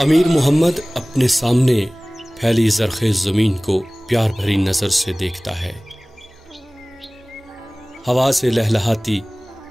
अमीर मोहम्मद अपने सामने फैली जरखेज ज़मीन को प्यार भरी नज़र से देखता है। हवा से लहलहाती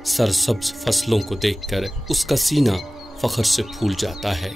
सरसब्ज फ़सलों को देखकर उसका सीना फखर से फूल जाता है।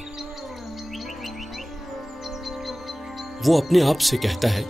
वो अपने आप से कहता है,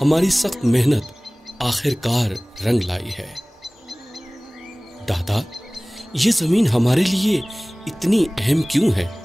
हमारी सख्त मेहनत आखिरकार रंग लाई है। दादा, ये ज़मीन हमारे लिए इतनी अहम क्यों है?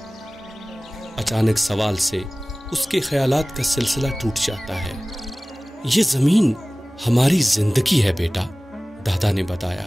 अचानक सवाल से उसके ख्यालात का सिलसिला टूट जाता है। ये ज़मीन हमारी ज़िंदगी है बेटा, दादा ने बताया।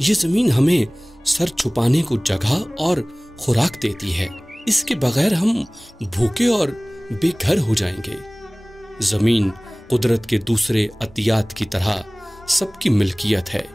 ये ज़मीन हमें सर छुपाने को जगह और खुराक देती है। इसके बगैर हम भूखे और बेघर हो जाएँगे। ज़मीन कुदरत के दूसरे अतियात की तरह सबकी मिल्कियत है।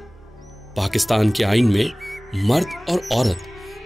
पाकिस्तान के आइन में मर्द और औरत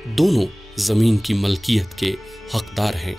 दोनों ज़मीन की मलकियत के हकदार हैं।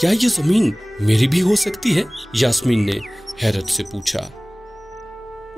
क्या ये ज़मीन मेरी भी हो सकती है? यास्मीन ने हैरत से पूछा।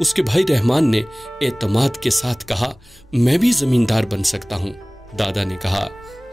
उसके भाई रहमान ने एतमाद के साथ कहा, मैं भी जमींदार बन सकता हूँ। दादा ने कहा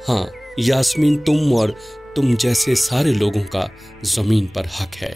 हाँ यास्मीन तुम और तुम जैसे सारे लोगों का ज़मीन पर हक है।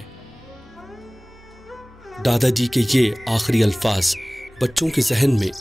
दादाजी के ये आखिरी अल्फाज बच्चों के जहन में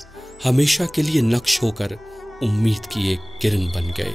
हमेशा के लिए नक्श होकर उम्मीद की एक किरण बन गए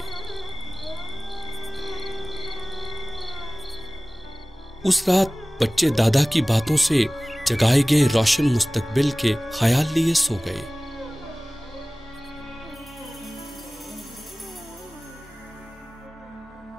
उस रात बच्चे दादा की बातों से जगाए गए रोशन मुस्तकबिल के ख्याल लिए सो गए।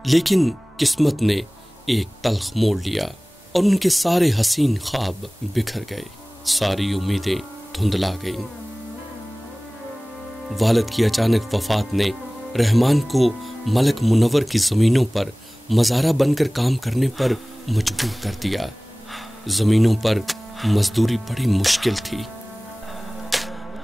लेकिन किस्मत ने एक तलख मोड़ लिया और उनके सारे हसीन ख्वाब बिखर गए। सारी उम्मीदें धुंधला गईं। वालद की अचानक वफात ने रहमान को मलक मुनवर की जमीनों पर मजारा बनकर काम करने पर मजबूर कर दिया। जमीनों पर मजदूरी बड़ी मुश्किल थी।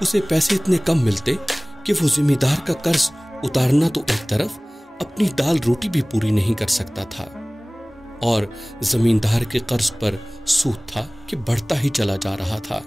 उसे पैसे इतने कम मिलते कि वो जिम्मेदार का कर्ज उतारना तो एक तरफ़, अपनी दाल रोटी भी पूरी नहीं कर सकता था। और जमींदार के कर्ज पर सूद था कि बढ़ता ही चला जा रहा था।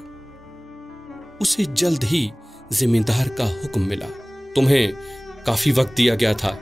उसे जल्द ही जिम्मेदार का हुक्म मिला। तुम्हें काफ़ी वक्त दिया गया था।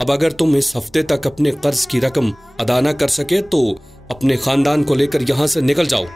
अब अगर तुम इस हफ़्ते तक अपने कर्ज की रकम अदा न कर सके तो अपने खानदान को लेकर यहाँ से निकल जाओ।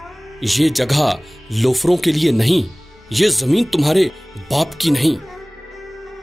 ये जगह लोफरों के लिए नहीं, ये ज़मीन तुम्हारे बाप की नहीं।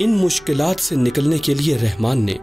इन मुश्किलात से निकलने के लिए रहमान ने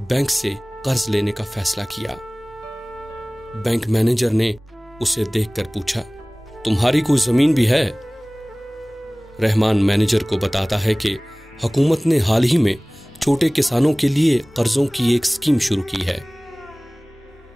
बैंक से कर्ज लेने का फैसला किया। बैंक मैनेजर ने उसे देखकर पूछा, तुम्हारी कोई ज़मीन भी है? रहमान मैनेजर को बताता है कि हुकूमत ने हाल ही में छोटे किसानों के लिए कर्जों की एक स्कीम शुरू की है।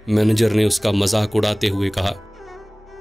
मैनेजर ने उसका मज़ाक उड़ाते हुए कहा,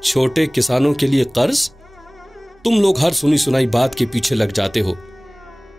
छोटे किसानों के लिए कर्ज? तुम लोग हर सुनी सुनाई बात के पीछे लग जाते हो।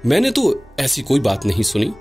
मैंने तो ऐसी कोई बात नहीं सुनी।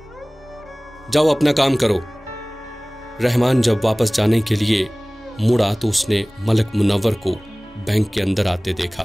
जाओ अपना काम करो। रहमान जब वापस जाने के लिए मुड़ा तो उसने मलक मुनवर को बैंक के अंदर आते देखा।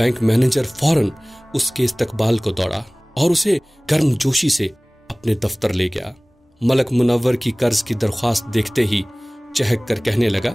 बैंक मैनेजर फ़ौरन उसके इस्तकबाल को दौड़ा और उसे गर्म जोशी से अपने दफ्तर ले गया। मलक मुनवर की कर्ज की दरख्वास्त देखते ही चहक कर कहने लगा,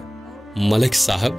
मलिक साहब,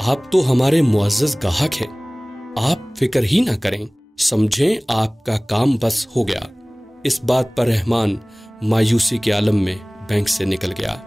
आप तो हमारे मुआज गाहक हैं। आप फ़िक्र ही ना करें, समझें आपका काम बस हो गया। इस बात पर रहमान मायूसी के आलम में बैंक से निकल गया।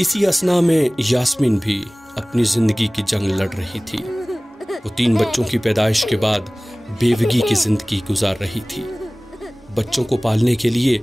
इसी असना में यास्मीन भी अपनी ज़िंदगी की जंग लड़ रही थी। वो तीन बच्चों की पैदाइश के बाद बेवगी की ज़िंदगी गुजार रही थी। बच्चों को पालने के लिए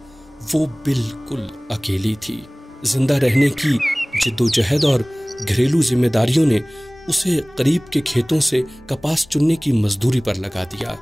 वो बिल्कुल अकेली थी। ज़िंदा रहने की जिद्दोजहद और घरेलू जिम्मेदारियों ने उसे करीब के खेतों से कपास चुनने की मजदूरी पर लगा दिया।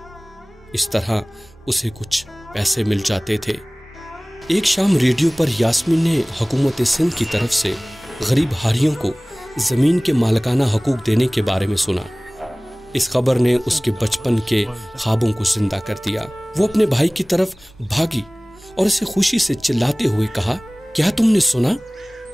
इस तरह उसे कुछ पैसे मिल जाते थे। एक शाम रेडियो पर यास्मीन ने हुकूमत सिंध की तरफ़ से गरीब हारियों को ज़मीन के मालकाना हकूक देने के बारे में सुना। इस खबर ने उसके बचपन के ख्वाबों को ज़िंदा कर दिया वो अपने भाई की तरफ़ भागी और इसे खुशी से चिल्लाते हुए कहा, क्या तुमने सुना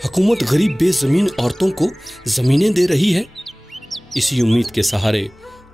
हुकूमत गरीब, बेजमीन औरतों को जमीनें दे रही है इसी उम्मीद के सहारे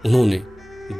उन्होंने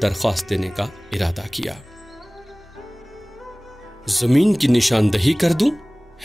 दरख्वास्त देने का इरादा किया ज़मीन की निशानदही कर दूँ?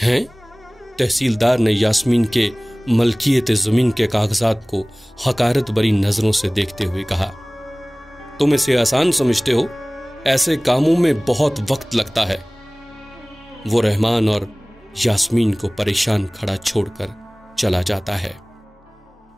हैं? तहसीलदार ने यास्मीन के मलकियत ज़मीन के कागजात को हकारत बरी नज़रों से देखते हुए कहा तुम इसे आसान समझते हो। ऐसे कामों में बहुत वक्त लगता है। वो रहमान और यास्मीन को परेशान खड़ा छोड़कर चला जाता है।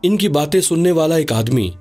इनकी बातें सुनने वाला एक आदमी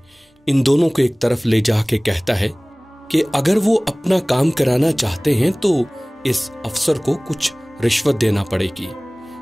इन दोनों को एक तरफ़ ले जाके कहता है कि अगर वो अपना काम कराना चाहते हैं तो इस अफसर को कुछ रिश्वत देना पड़ेगी।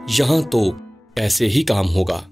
यहाँ तो ऐसे ही काम होगा।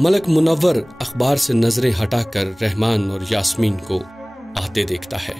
मलक मुनवर अखबार से नज़रें हटाकर रहमान और यास्मीन को आते देखता है।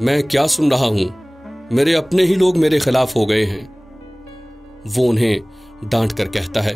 मैं क्या सुन रहा हूँ? मेरे अपने ही लोग मेरे खिलाफ हो गए हैं। वो उन्हें डांट कर कहता है,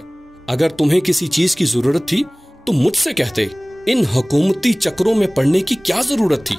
अगर तुम्हें किसी चीज़ की ज़रूरत थी तो मुझसे कहते। इन हुकूमती चक्रों में पड़ने की क्या ज़रूरत थी?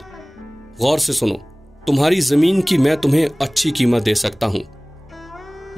गौर से सुनो, तुम्हारी ज़मीन की मैं तुम्हें अच्छी कीमत दे सकता हूँ।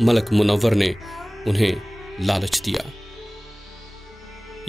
मलक मुनवर ने उन्हें लालच दिया।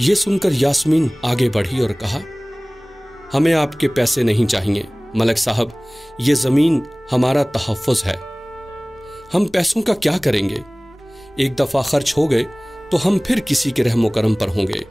यह सुनकर यास्मीन आगे बढ़ी और कहा, हमें आपके पैसे नहीं चाहिए। मलक साहब, ये ज़मीन हमारा तहफ़ है। हम पैसों का क्या करेंगे? एक दफ़ा खर्च हो गए तो हम फिर किसी के रहमो करम पर होंगे।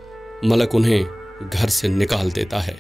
मलक उन्हें घर से निकाल देता है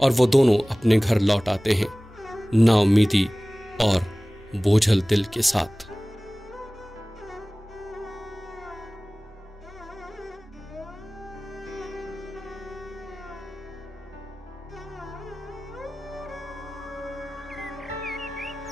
और वो दोनों अपने घर लौट आते हैं, नाउमीदी और बोझल दिल के साथ।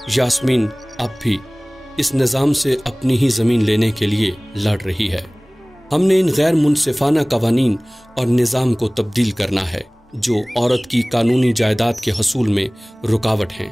यास्मीन अब भी इस निज़ाम से अपनी ही ज़मीन लेने के लिए लड़ रही है। हमने इन गैर मुनसिफाना कवानीन और निज़ाम को तब्दील करना है, जो औरत की कानूनी जायदाद के हसूल में रुकावट हैं।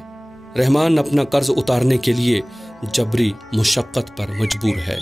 रहमान अपना कर्ज उतारने के लिए जबरी मुशक्क़त पर मजबूर है।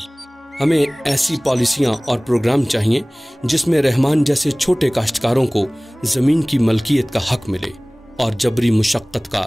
हमें ऐसी पॉलिसियाँ और प्रोग्राम चाहिए, जिसमें रहमान जैसे छोटे काश्तकारों को ज़मीन की मलकियत का हक मिले और जबरी मुशक्क़त का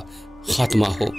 खात्मा हो।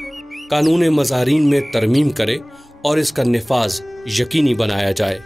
कानून मजारीन में तरमीम करे और इसका नफाज यकीनी बनाया जाए।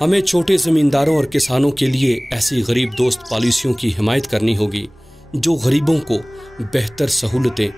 हमें छोटे जमींदारों और किसानों के लिए ऐसी गरीब दोस्त पॉलिसियों की हिमायत करनी होगी, जो गरीबों को बेहतर सहूलतें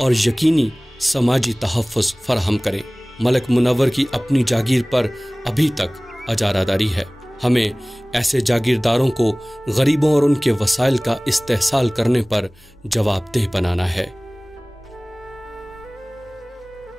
और यकीनी समाजी तहफ़ फराहम करें। मलक मुनवर की अपनी जागीर पर अभी तक अजारादारी है। हमें ऐसे जागीरदारों को गरीबों और उनके वसाइल का इस्तेसाल करने पर जवाबदेह बनाना है।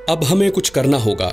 अब हमें कुछ करना होगा।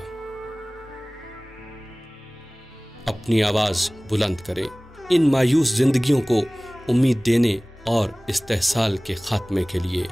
अपनी आवाज़ बुलंद करें, इन मायूस जिंदगियों को उम्मीद देने और इस्तेसाल के खात्मे के लिए।